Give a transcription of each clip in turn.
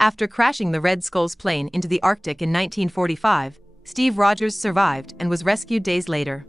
After crashing the Red Skull's plane into the Arctic in 1945, Steve Rogers survived and was rescued days later.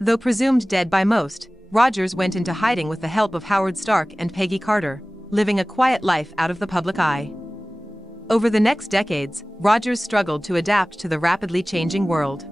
Though presumed dead by most, Rogers went into hiding with the help of Howard Stark and Peggy Carter, living a quiet life out of the public eye. Over the next decades, Rogers struggled to adapt to the rapidly changing world.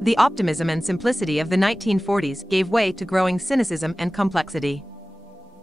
The optimism and simplicity of the 1940s gave way to growing cynicism and complexity.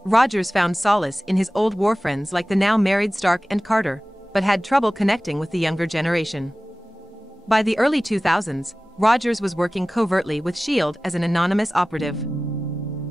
Rogers found solace in his old war friends like the now married Stark and Carter, but had trouble connecting with the younger generation. By the early 2000s, Rogers was working covertly with S.H.I.E.L.D. as an anonymous operative.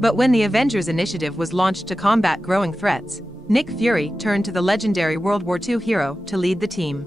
But when the Avengers Initiative was launched to combat growing threats, Nick Fury turned to the legendary World War II hero to lead the team.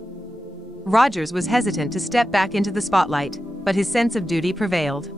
Rogers was hesitant to step back into the spotlight, but his sense of duty prevailed.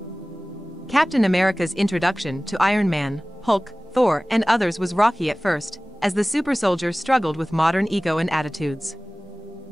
Captain America's introduction to Iron Man, Hulk, Thor, and others was rocky at first, as the super soldier struggled with modern ego and attitudes.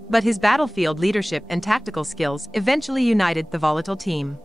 But his battlefield leadership and tactical skills eventually united the volatile team.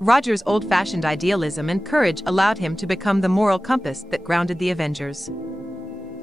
Rogers' old fashioned idealism and courage allowed him to become the moral compass that grounded the Avengers.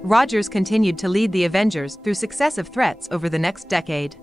Rogers continued to lead the Avengers through successive threats over the next decade.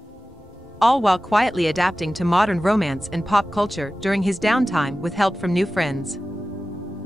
All while quietly adapting to modern romance and pop culture during his downtime with help from new friends.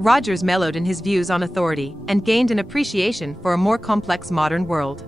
Rogers mellowed in his views on authority and gained an appreciation for a more complex modern world.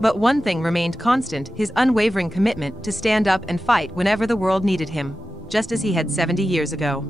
But one thing remained constant his unwavering commitment to stand up and fight whenever the world needed him, just as he had 70 years ago.